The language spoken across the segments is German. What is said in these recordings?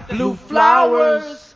Blue flowers.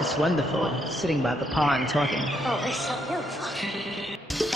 It's wonderful sitting by the pond talking. Oh, it's so beautiful.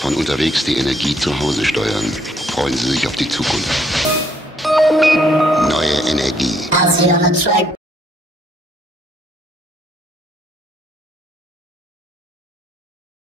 Von unterwegs die Energie zu Hause steuern. Freuen Sie sich auf die Zukunft. Neue Energie. I'll see you on the track.